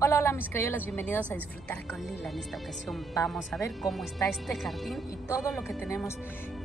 Hola, hola mis crayolas, bienvenidos a disfrutar con Lila. En esta ocasión vamos a ver cómo está este jardín y todo lo que tenemos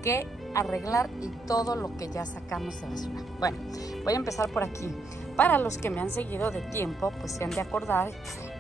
que arreglar y todo lo que ya sacamos de basura. Bueno, voy a empezar por aquí. Para los que me han seguido de tiempo, pues se han de acordar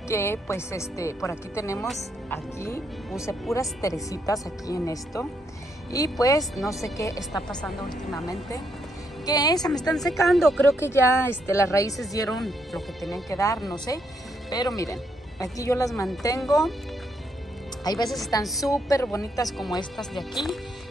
que pues este, por aquí tenemos, aquí puse puras teresitas aquí en esto. Y pues no sé qué está pasando últimamente que se me están secando. Creo que ya este, las raíces dieron lo que tenían que dar, no sé. Pero miren, aquí yo las mantengo. Hay veces están súper bonitas como estas de aquí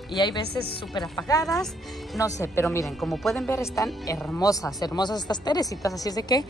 y hay veces súper apagadas, no sé, pero miren, como pueden ver están hermosas, hermosas estas teresitas, así es de que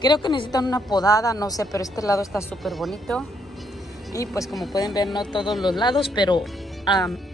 creo que necesitan una podada, no sé, pero este lado está súper bonito y pues como pueden ver no todos los lados, pero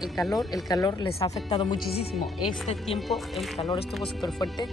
el calor, el calor les ha afectado muchísimo. Este tiempo el calor estuvo súper fuerte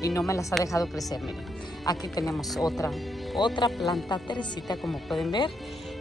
y no me las ha dejado crecer. Miren, aquí tenemos otra, otra planta teresita como pueden ver.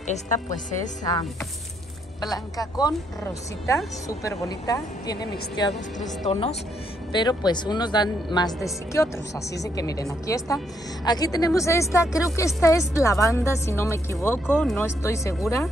Esta pues es blanca con rosita, súper bonita. Tiene mixteados tres tonos, pero pues unos dan más de sí que otros. Así es que miren, aquí está. Aquí tenemos esta, creo que esta es lavanda si no me equivoco, no estoy segura.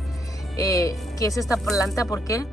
Eh, qué es esta planta porque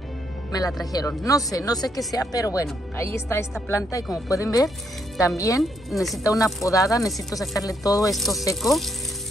me la trajeron. No sé, no sé qué sea, pero bueno, ahí está esta planta y como pueden ver, también necesita una podada, necesito sacarle todo esto seco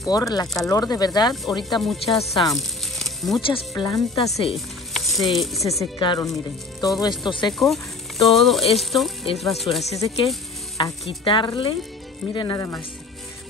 por la calor de verdad. Ahorita muchas, ah, muchas plantas se, se, se, secaron, miren, todo esto seco, todo esto es basura, así es de que a quitarle, miren nada más,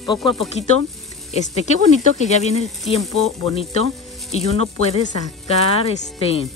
poco a poquito, este, qué bonito que ya viene el tiempo bonito y uno puede sacar este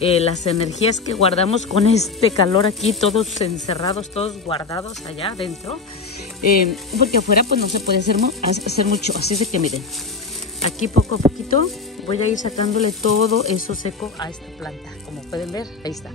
eh, las energías que guardamos con este calor aquí, todos encerrados, todos guardados allá adentro, eh, porque afuera pues no se puede hacer, mucho, así de que miren, aquí poco a poquito voy a ir sacándole todo eso seco a esta planta, como pueden ver, ahí está.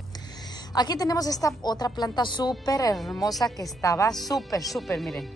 Aquí tenemos esta otra planta súper hermosa que estaba súper, súper, miren.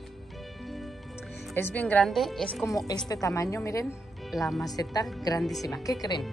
Es bien grande, es como este tamaño, miren, la maceta grandísima. ¿Qué creen?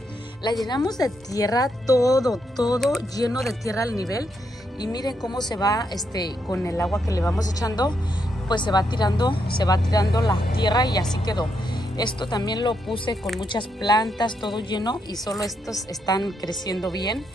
La llenamos de tierra, todo, todo lleno de tierra al nivel. Y miren cómo se va este, con el agua que le vamos echando, pues se va tirando, se va tirando la tierra y así quedó. Esto también lo puse con muchas plantas, todo lleno y solo estos están creciendo bien.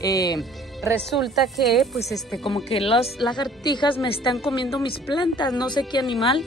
Eh, resulta que pues este como que las lagartijas me están comiendo mis plantas, no sé qué animal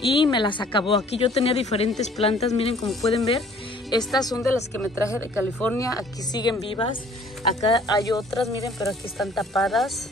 y me las acabó. Aquí yo tenía diferentes plantas, miren como pueden ver. Estas son de las que me traje de California, aquí siguen vivas. Acá hay otras, miren, pero aquí están tapadas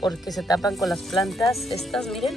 porque se tapan con las plantas. Estas, miren.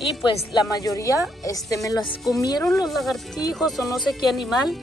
Y pues la mayoría este, me las comieron los lagartijos o no sé qué animal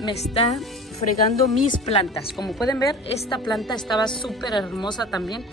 me está fregando mis plantas. Como pueden ver, esta planta estaba súper hermosa también.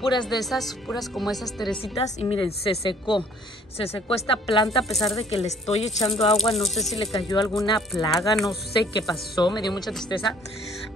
Puras de esas, puras como esas teresitas y miren, se secó, se secó esta planta a pesar de que le estoy echando agua, no sé si le cayó alguna plaga, no sé qué pasó, me dio mucha tristeza,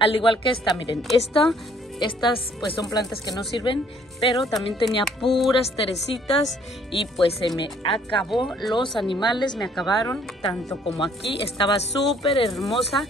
al igual que esta, miren, esta, estas pues son plantas que no sirven, pero también tenía puras teresitas y pues se me acabó, los animales me acabaron, tanto como aquí, estaba súper hermosa,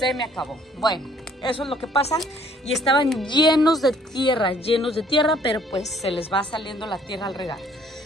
se me acabó, bueno, eso es lo que pasa. Y estaban llenos de tierra, llenos de tierra, pero pues se les va saliendo la tierra al regar.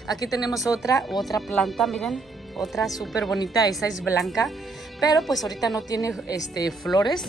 Aquí tenemos otra, otra planta, miren, otra súper bonita, esa es blanca, pero pues ahorita no tiene este, flores.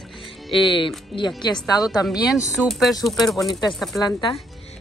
Eh, y aquí ha estado también súper, súper bonita esta planta.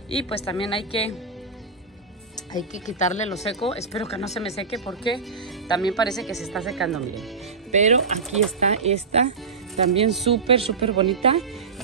Y pues también hay que, hay que quitarle lo seco. Espero que no se me seque porque también parece que se está secando, miren. Pero aquí está esta también súper, súper bonita.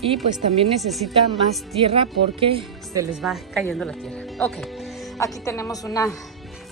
Y pues también necesita más tierra porque se les va cayendo la tierra. Ok, aquí tenemos una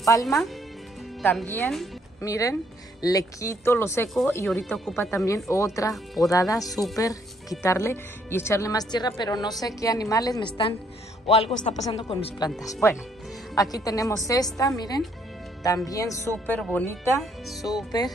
palma. También, miren, le quito lo seco y ahorita ocupa también otra podada súper quitarle y echarle más tierra, pero no sé qué animales me están o algo está pasando con mis plantas. Bueno, aquí tenemos esta, miren, también súper bonita, súper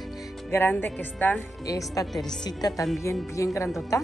grande que está esta tercita también bien grandota.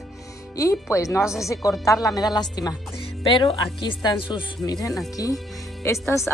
Y pues no sé si cortarla, me da lástima. Pero aquí están sus, miren aquí. Estas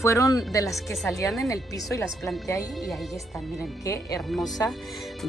fueron de las que salían en el piso y las planté ahí. Y ahí están, miren qué hermosa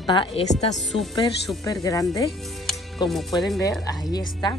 va esta súper, súper grande. Como pueden ver, ahí está.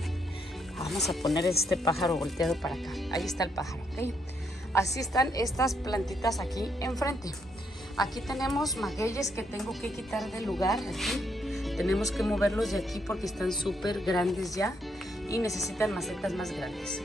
Vamos a poner este pájaro volteado para acá. Ahí está el pájaro, ¿ok? Así están estas plantitas aquí enfrente. Aquí tenemos magueyes que tengo que quitar del lugar. Aquí. Tenemos que moverlos de aquí porque están súper grandes ya y necesitan macetas más grandes.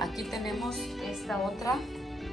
Aquí tenemos esta otra,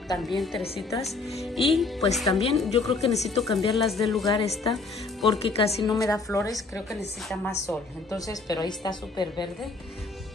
también teresitas. Y pues también yo creo que necesito cambiarlas de lugar esta porque casi no me da flores. Creo que necesita más sol. Entonces, pero ahí está súper verde.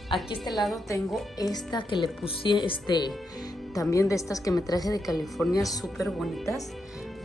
Aquí este lado tengo esta que le puse, este, también de estas que me traje de California, súper bonitas.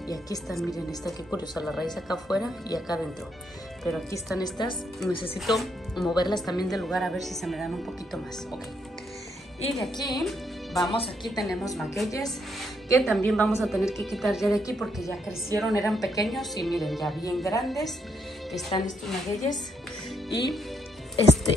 Y aquí están, miren, esta qué curiosa, la raíz acá afuera y acá adentro. Pero aquí están estas, necesito moverlas también del lugar a ver si se me dan un poquito más. Ok. Y de aquí, vamos, aquí tenemos maquilles que también vamos a tener que quitar ya de aquí porque ya crecieron, eran pequeños y miren, ya bien grandes están estos magueyes. Y este,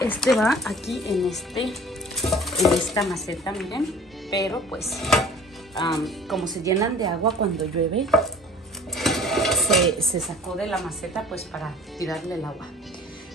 este va aquí en este, en esta maceta, miren. Pero pues, como se llenan de agua cuando llueve, se, sacó de la maceta pues para tirarle el agua.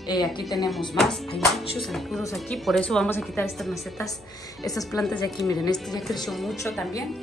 Eh, aquí tenemos más, hay muchos zancudos aquí, por eso vamos a quitar estas macetas, estas plantas de aquí. Miren, este ya creció mucho también,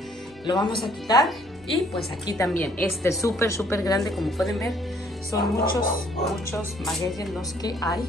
lo vamos a quitar. Y pues aquí también, este súper, súper grande, como pueden ver, son muchos, muchos magueyes los que hay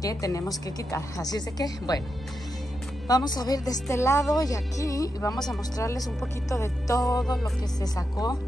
que tenemos que quitar. Así es de que, bueno, vamos a ver de este lado y aquí y vamos a mostrarles un poquito de todo lo que se sacó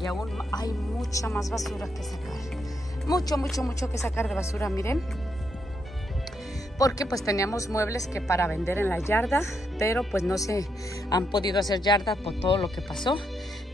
y aún hay mucha más basura que sacar. Mucho, mucho, mucho que sacar de basura, miren. Porque pues teníamos muebles que para vender en la yarda, pero pues no se han podido hacer yarda por todo lo que pasó.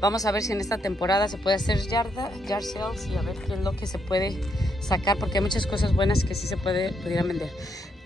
Vamos a ver si en esta temporada se puede hacer yarda, yard sales y a ver qué es lo que se puede sacar porque hay muchas cosas buenas que sí se puede, pudieran vender.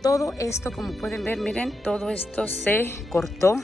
Todo esto, como pueden ver, miren, todo esto se cortó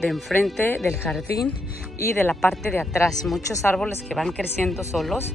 de enfrente del jardín y de la parte de atrás. Muchos árboles que van creciendo solos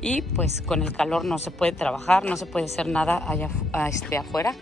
y pues con el calor no se puede trabajar, no se puede hacer nada allá este, afuera.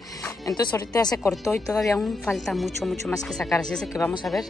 Entonces ahorita ya se cortó y todavía aún falta mucho, mucho más que sacar. Así es que vamos a ver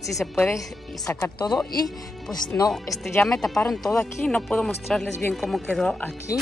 si se puede sacar todo y pues no, este, ya me taparon todo aquí. No puedo mostrarles bien cómo quedó aquí.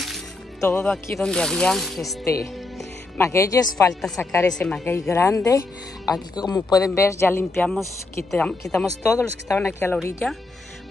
Todo aquí donde había este magueyes, falta sacar ese maguey grande. Aquí como pueden ver ya limpiamos, quitamos, quitamos todos los que estaban aquí a la orilla.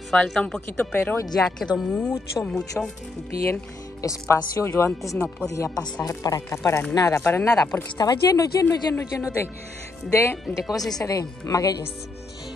Falta un poquito, pero ya quedó mucho, mucho bien espacio. Yo antes no podía pasar para acá para nada, para nada, porque estaba lleno, lleno, lleno, lleno de, de, de ¿cómo se dice? De magueyes.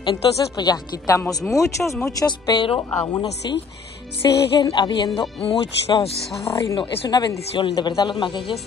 Entonces, pues ya quitamos muchos, muchos, pero aún así siguen habiendo muchos. Ay, no, es una bendición, de verdad los magueyes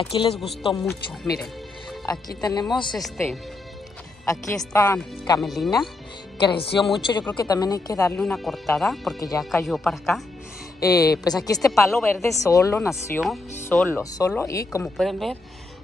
Aquí les gustó mucho, miren. Aquí tenemos este, aquí está camelina. Creció mucho, yo creo que también hay que darle una cortada porque ya cayó para acá. Eh, pues aquí este palo verde solo nació, solo, solo. Y como pueden ver,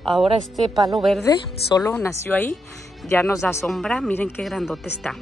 ahora este palo verde solo nació ahí. Ya nos da sombra, miren qué grandote está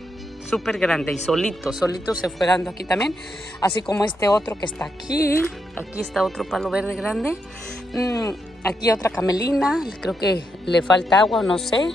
súper grande y solito, solito se fue dando aquí también, así como este otro que está aquí, aquí está otro palo verde grande, mm, aquí otra camelina, creo que le falta agua, no sé,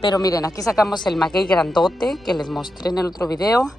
pero miren, aquí sacamos el maguey grandote que les mostré en el otro video,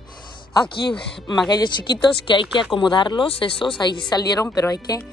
aquí magueyes chiquitos que hay que acomodarlos, esos ahí salieron, pero hay que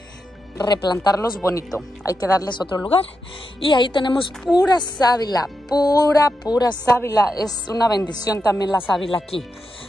replantarlos bonito. Hay que darles otro lugar. Y ahí tenemos pura sábila, pura, pura sábila. Es una bendición también la sábila aquí.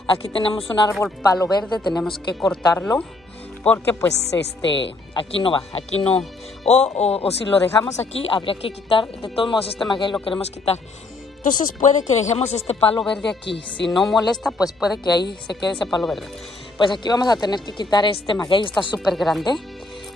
Aquí tenemos un árbol palo verde, tenemos que cortarlo porque pues este aquí no va, aquí no. O, o, si lo dejamos aquí, habría que quitar, de todos modos este maguey lo queremos quitar. Entonces puede que dejemos este palo verde aquí. Si no molesta, pues puede que ahí se quede ese palo verde. Pues aquí vamos a tener que quitar este maguey, está súper grande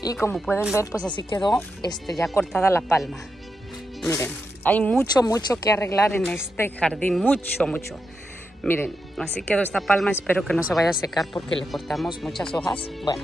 y como pueden ver pues así quedó este, ya cortada la palma. Miren, hay mucho, mucho que arreglar en este jardín, mucho, mucho. Miren, así quedó esta palma, espero que no se vaya a secar porque le cortamos muchas hojas. Bueno,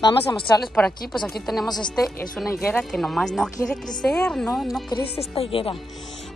vamos a mostrarles por aquí, pues aquí tenemos este, es una higuera que nomás no quiere crecer, no, no crece esta higuera.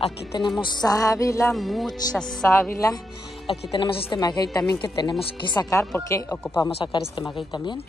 Aquí tenemos sábila, mucha sábila. Aquí tenemos este maguey también que tenemos que sacar porque ocupamos sacar este maguey también.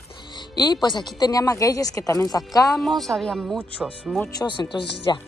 Y pues aquí tenía magueyes que también sacamos, había muchos, muchos. Entonces ya,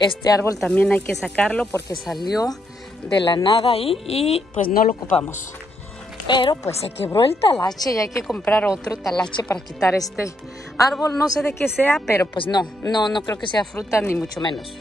este árbol también hay que sacarlo porque salió de la nada ahí y pues no lo ocupamos. Pero pues se quebró el talache y hay que comprar otro talache para quitar este árbol. No sé de qué sea, pero pues no, no, no creo que sea fruta ni mucho menos.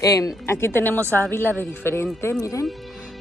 Em, aquí tenemos ávila de diferente, miren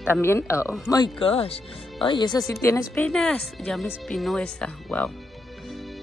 también, oh my gosh, Ay, esa sí tiene espinas. Ya me espinó esa. Wow.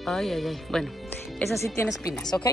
Ay, ay, ay. Bueno, esa sí tiene espinas, ¿ok?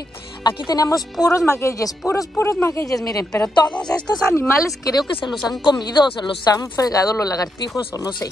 Aquí tenemos puros magueyes, puros, puros magueyes, miren. Pero todos estos animales creo que se los han comido, se los han fregado los lagartijos o no sé.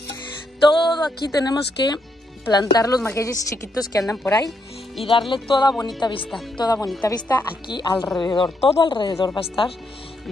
Todo aquí tenemos que plantar los magueyes chiquitos que andan por ahí y darle toda bonita vista, toda bonita vista aquí alrededor. Todo alrededor va a estar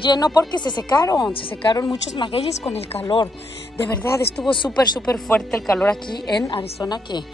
lleno porque se secaron, se secaron muchos magueyes con el calor. De verdad estuvo súper, súper fuerte el calor aquí en Arizona que...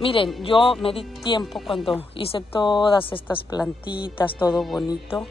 Miren, yo me di tiempo cuando hice todas estas plantitas, todo bonito.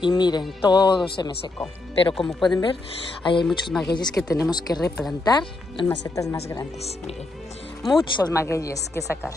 Y miren, todo se me secó. Pero como pueden ver, ahí hay muchos magueyes que tenemos que replantar en macetas más grandes. Miren, muchos magueyes que sacar.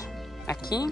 Aquí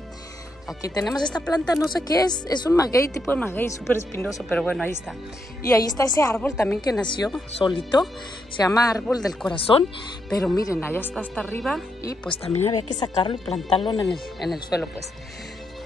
Aquí tenemos esta planta, no sé qué es, es un maguey, tipo de maguey, súper espinoso, pero bueno, ahí está. Y ahí está ese árbol también que nació solito, se llama árbol del corazón, pero miren, allá está hasta arriba y pues también había que sacarlo y plantarlo en el, suelo, pues.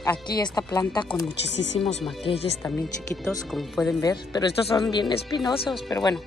Aquí esta planta con muchísimos magueyes también chiquitos, como pueden ver, pero estos son bien espinosos, pero bueno,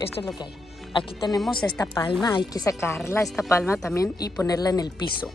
esto es lo que hay. Aquí tenemos esta palma, hay que sacarla, esta palma también y ponerla en el piso,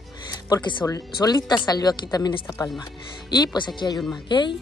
porque solita salió aquí también esta palma. Y pues aquí hay un maguey,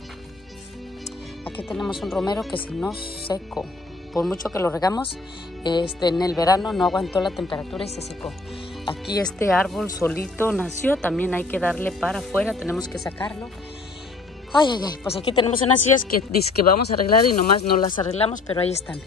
aquí tenemos un romero que se nos secó. Por mucho que lo regamos, este, en el verano no aguantó la temperatura y se secó. Aquí este árbol solito nació, también hay que darle para afuera, tenemos que sacarlo. Ay, ay, ay, pues aquí tenemos unas sillas que dice que vamos a arreglar y nomás no las arreglamos, pero ahí están.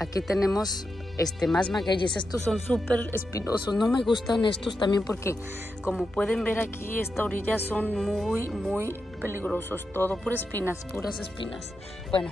Aquí tenemos este, más magueyes. Estos son súper espinosos. No me gustan estos también porque como pueden ver aquí, esta orilla son muy, muy peligrosos. Todo, puras espinas, puras espinas. Bueno,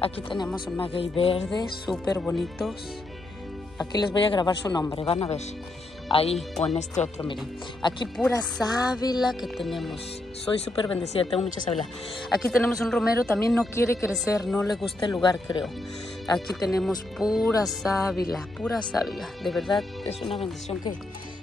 aquí tenemos un maguey verde, súper bonitos. Aquí les voy a grabar su nombre, van a ver. Ahí o en este otro, miren. Aquí pura sábila que tenemos. Soy súper bendecida, tengo mucha sábila. Aquí tenemos un romero, también no quiere crecer, no le gusta el lugar, creo. Aquí tenemos pura sábila, pura sábila. De verdad es una bendición que,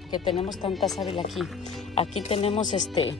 que tenemos tanta sábila aquí. Aquí tenemos este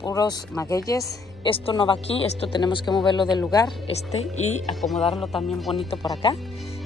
puros magueyes. Esto no va aquí, esto tenemos que moverlo del lugar este y acomodarlo también bonito por acá.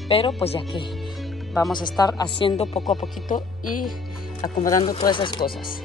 Pero pues ya que vamos a estar haciendo poco a poquito y acomodando todas esas cosas.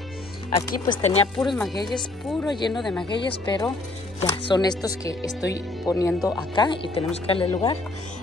Aquí pues tenía puros magueyes, puro lleno de magueyes, pero ya son estos que estoy poniendo acá y tenemos que darle lugar.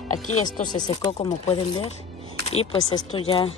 Aquí esto se secó como pueden ver y pues esto ya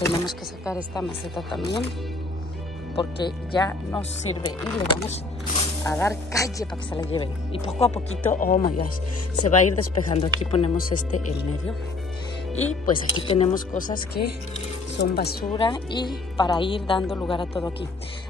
tenemos que sacar esta maceta también porque ya no sirve y le vamos a dar calle para que se la lleven y poco a poquito, oh my gosh, se va a ir despejando. Aquí ponemos este en medio y pues aquí tenemos cosas que son basura y para ir dando lugar a todo aquí.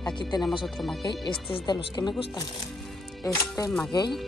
Aquí tenemos otro maguey, este es de los que me gustan. Este maguey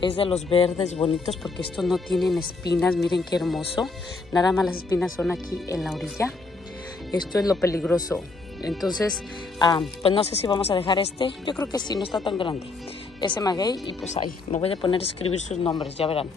es de los verdes bonitos porque estos no tienen espinas, miren qué hermoso. Nada más las espinas son aquí en la orilla. Esto es lo peligroso. Entonces, ah, pues no sé si vamos a dejar este. Yo creo que sí, no está tan grande. Ese maguey y pues ahí, me voy a poner a escribir sus nombres, ya verán.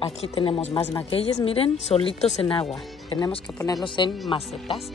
Aquí tenemos más magueyes, miren, solitos en agua. Tenemos que ponerlos en macetas.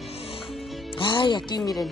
Ay, aquí miren,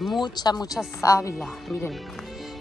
mucha, mucha sábila, miren.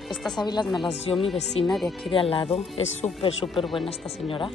Estas sábilas me las dio mi vecina de aquí de al lado. Es súper, súper buena esta señora.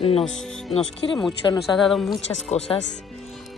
Nos, nos quiere mucho, nos ha dado muchas cosas.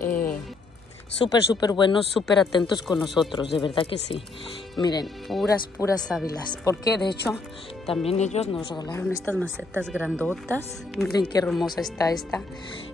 Eh, súper, súper buenos, súper atentos con nosotros, de verdad que sí. Miren, puras, puras sábilas. Porque de hecho, también ellos nos regalaron estas macetas grandotas. Miren qué hermosa está esta.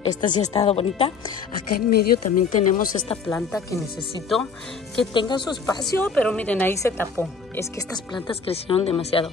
Esta sí ha estado bonita. Acá en medio también tenemos esta planta que necesito que tenga su espacio. Pero miren, ahí se tapó. Es que estas plantas crecieron demasiado.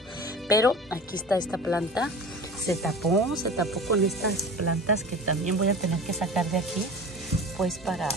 Pero aquí está esta planta. Se tapó, se tapó con estas plantas que también voy a tener que sacar de aquí. Pues para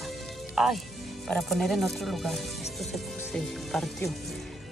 ay, para poner en otro lugar. Esto se, partió.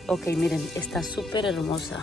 Ok, miren, está súper hermosa.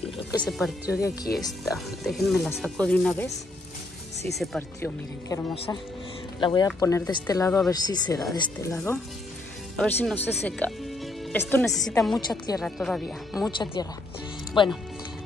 Creo que se partió de aquí esta. Déjenme la saco de una vez. Sí, se partió, miren qué hermosa. La voy a poner de este lado a ver si se da de este lado. A ver si no se seca. Esto necesita mucha tierra todavía, mucha tierra. Bueno,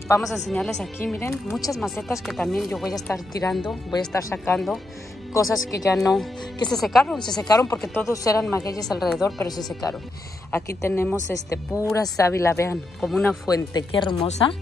vamos a enseñarles aquí, miren, muchas macetas que también yo voy a estar tirando, voy a estar sacando cosas que ya no, que se secaron, se secaron porque todos eran magueyes alrededor, pero se secaron. Aquí tenemos este pura sábila, vean, como una fuente, qué hermosa,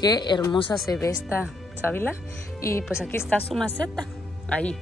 qué hermosa se ve esta sábila. Y pues aquí está su maceta, ahí.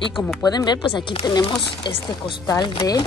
Y como pueden ver, pues aquí tenemos este costal de,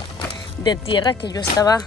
de tierra que yo estaba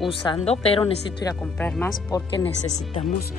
usando, pero necesito ir a comprar más porque necesitamos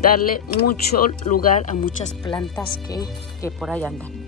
darle mucho lugar a muchas plantas que, que por ahí andan.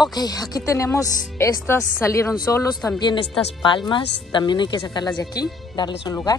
Ok, aquí tenemos estas, salieron solos, también estas palmas, también hay que sacarlas de aquí, darles un lugar.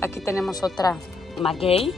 Aquí tenemos otra maguey.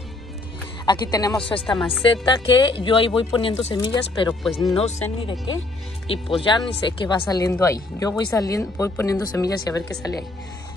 Aquí tenemos esta maceta que yo ahí voy poniendo semillas, pero pues no sé ni de qué. Y pues ya ni sé qué va saliendo ahí. Yo voy saliendo, voy poniendo semillas y a ver qué sale ahí.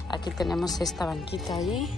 Aquí tenemos esta banquita ahí.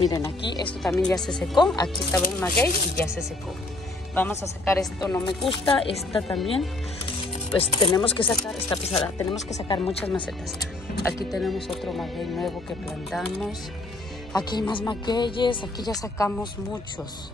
Miren aquí, esto también ya se secó. Aquí estaba un maguey y ya se secó. Vamos a sacar esto, no me gusta. Esta también. Pues tenemos que sacar, esta pesada, tenemos que sacar muchas macetas. Aquí tenemos otro maguey nuevo que plantamos. Aquí hay más magueyes, aquí ya sacamos muchos.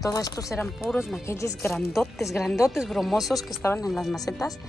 Todos estos eran puros magueyes grandotes, grandotes, bromosos que estaban en las macetas.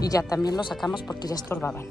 Y ya también los sacamos porque ya estorbaban.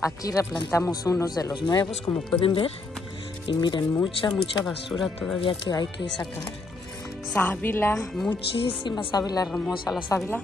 Aquí replantamos unos de los nuevos, como pueden ver. Y miren, mucha, mucha basura todavía que hay que sacar. Sábila, muchísima sábila hermosa la sábila.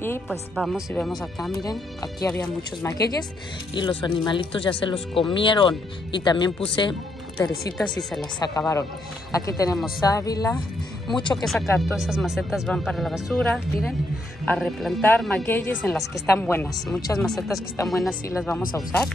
Y pues vamos y vemos acá, miren, aquí había muchos magueyes y los animalitos ya se los comieron. Y también puse teresitas y se las acabaron. Aquí tenemos sábila, mucho que sacar, todas esas macetas van para la basura, miren, a replantar magueyes en las que están buenas. Muchas macetas que están buenas sí las vamos a usar.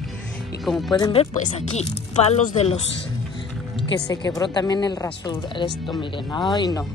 Y como pueden ver, pues aquí palos de los que se quebró también el rasur. Esto, miren, ay no,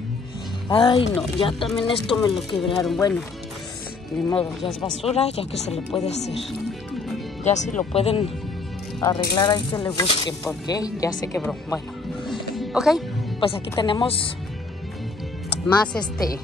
ay no, ya también esto me lo quebraron. Bueno, ni modo, ya es basura, ya que se le puede hacer. Ya si lo pueden arreglar ahí que le busquen porque ya se quebró. Bueno, ok, pues aquí tenemos más este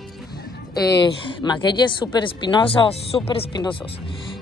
eh, magueyes súper espinosos, súper espinosos.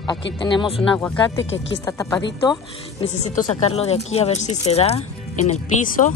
Aquí tenemos un aguacate que aquí está tapadito. Necesito sacarlo de aquí a ver si se da en el piso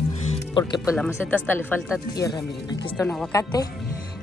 porque pues la maceta hasta le falta tierra. Miren, aquí está un aguacate.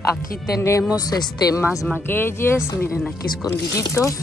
Aquí tenemos este más magueyes, miren aquí escondiditos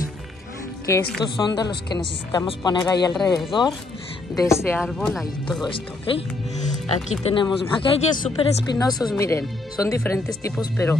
que estos son de los que necesitamos poner ahí alrededor de ese árbol, ahí todo esto, ¿ok? Aquí tenemos magueyes súper espinosos, miren, son diferentes tipos, pero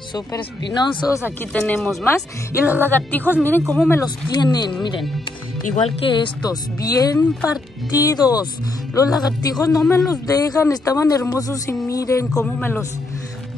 súper espinosos. Aquí tenemos más. Y los lagartijos, miren cómo me los tienen, miren. Igual que estos, bien partidos. Los lagartijos no me los dejan, estaban hermosos y miren cómo me los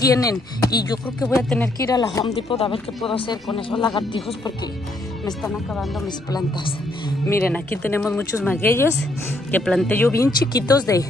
tienen. Y yo creo que voy a tener que ir a la Home Depot a ver qué puedo hacer con esos lagartijos porque me están acabando mis plantas. Miren, aquí tenemos muchos magueyes que planté yo bien chiquitos de,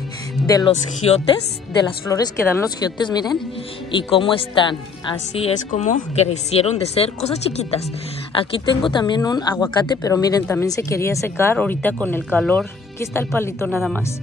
de los giotes, de las flores que dan los giotes, miren. Y cómo están. Así es como crecieron de ser cosas chiquitas. Aquí tengo también un aguacate, pero miren, también se quería secar ahorita con el calor. Aquí está el palito nada más.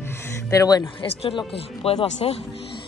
Pero bueno, esto es lo que puedo hacer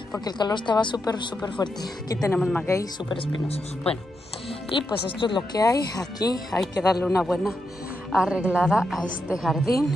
porque el calor estaba súper, súper fuerte. Aquí tenemos maguey súper espinosos. Bueno, y pues esto es lo que hay. Aquí hay que darle una buena arreglada a este jardín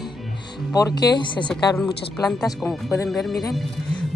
porque se secaron muchas plantas. Como pueden ver, miren,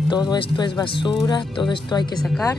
todo esto es basura, todo esto hay que sacar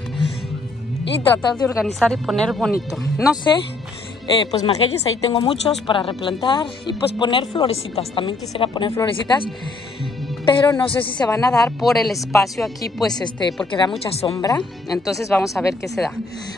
y tratar de organizar y poner bonito. No sé, eh, pues magueyes ahí tengo muchos para replantar y pues poner florecitas. También quisiera poner florecitas pero no sé si se van a dar por el espacio aquí, pues este, porque da mucha sombra, entonces vamos a ver qué se da.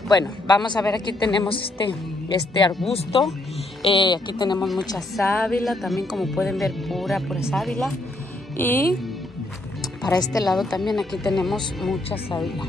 Bueno, vamos a ver, aquí tenemos este, este arbusto, eh, aquí tenemos mucha sábila, también como pueden ver, pura, pura sábila, y para este lado también aquí tenemos mucha sábila,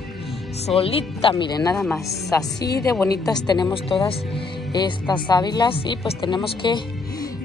solita, miren, nada más, así de bonitas tenemos todas estas sábilas y pues tenemos que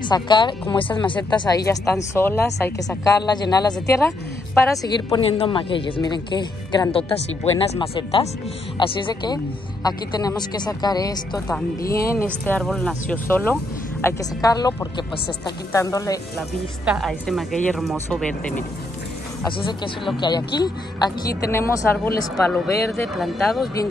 sacar, como estas macetas ahí ya están solas, hay que sacarlas, llenarlas de tierra para seguir poniendo magueyes. Miren qué grandotas y buenas macetas. Así es de que aquí tenemos que sacar esto también. Este árbol nació solo. Hay que sacarlo porque pues se está quitándole la vista a este maguey hermoso verde. Miren. Así es que eso es lo que hay aquí. Aquí tenemos árboles palo verde plantados, bien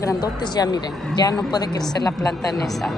grandotes. Ya miren, ya no puede crecer la planta en esa,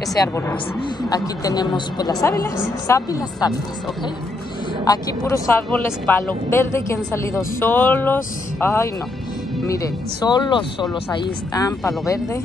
ese árbol más. Aquí tenemos pues las sábilas, sábilas, sábilas, ¿ok? Aquí puros árboles palo verde que han salido solos. Ay, no. Miren, solos, solos. Ahí están, palo verde.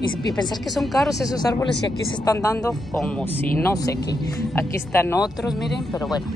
Y, y, pensar que son caros esos árboles y aquí se están dando como si no sé qué. Aquí están otros, miren, pero bueno.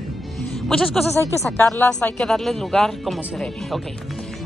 Muchas cosas hay que sacarlas, hay que darles lugar como se debe. Ok,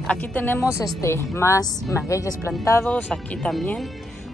aquí tenemos este, más magueyes plantados, aquí también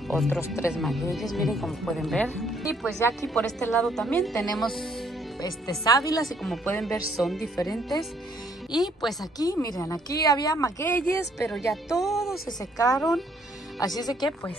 otros tres magueyes, miren como pueden ver. Y pues ya aquí por este lado también tenemos este sábilas y como pueden ver son diferentes. Y pues aquí, miren, aquí había magueyes, pero ya todos se secaron. Así es de que pues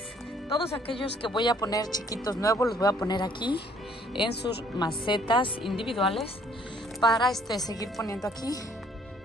todos aquellos que voy a poner chiquitos nuevos los voy a poner aquí en sus macetas individuales para este, seguir poniendo aquí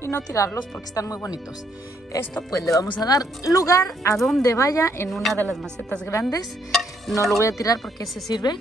y no tirarlos porque están muy bonitos. Esto pues le vamos a dar lugar a donde vaya en una de las macetas grandes. No lo voy a tirar porque ese sirve.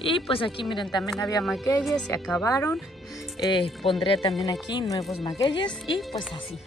Y pues aquí miren también había magueyes, se acabaron. Eh, pondré también aquí nuevos magueyes y pues así.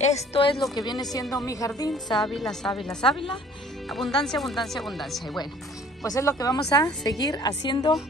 Esto es lo que viene siendo mi jardín, sábila, sábila, sábila. Abundancia, abundancia, abundancia. Y bueno, pues es lo que vamos a seguir haciendo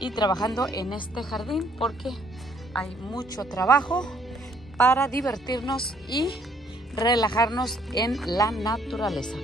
y trabajando en este jardín porque hay mucho trabajo para divertirnos y relajarnos en la naturaleza.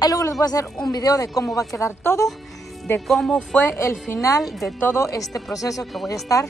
Ahí luego les voy a hacer un video de cómo va a quedar todo, de cómo fue el final de todo este proceso que voy a estar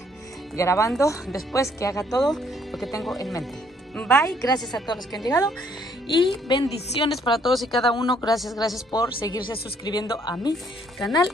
grabando después que haga todo lo que tengo en mente. Bye, gracias a todos los que han llegado y bendiciones para todos y cada uno. Gracias, gracias por seguirse suscribiendo a mi canal.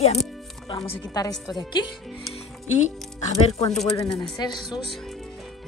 Y a mí. Vamos a quitar esto de aquí y a ver cuándo vuelven a nacer sus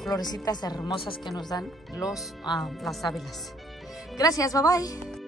florecitas hermosas que nos dan los, ah, las ávilas. Gracias, bye bye.